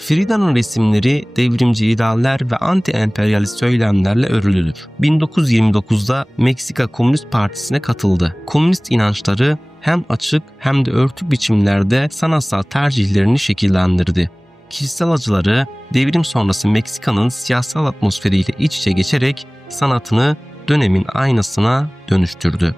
Frida'nın resimleri devrimci idealler ve anti-emperyalist söylemlerle örülüdür. 1929'da Meksika Komünist Partisi'ne katıldı. Komünist inançları hem açık hem de örtük biçimlerde sanatsal tercihlerini şekillendirdi. Kişisel acıları devrim sonrası Meksika'nın siyasal atmosferiyle iç içe geçerek sanatını dönemin aynasına dönüştürdü.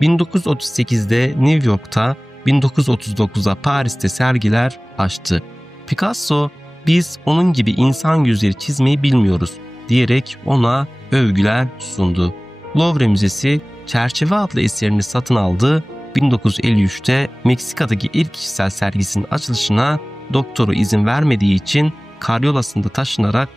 1938'de New York'ta, 1939'da Paris'te sergiler açtı. Picasso, biz onun gibi insan yüzleri çizmeyi bilmiyoruz diyerek ona övgüler sundu. Louvre Müzesi Çerçeve adlı eserini satın aldı. 1953'te Meksika'daki ilk kişisel sergisinin açılışına doktoru izin vermediği için karyolasında taşınarak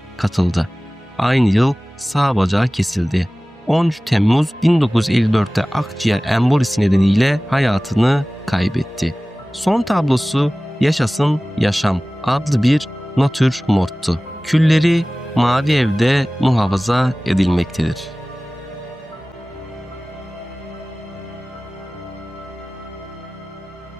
katıldı. Aynı yıl sağ bacağı kesildi. 13 Temmuz 1954'te akciğer embolisi nedeniyle hayatını kaybetti. Son tablosu Yaşasın Yaşam adlı bir natürmorttu. Külleri Mavi Ev'de muhafaza edilmektedir.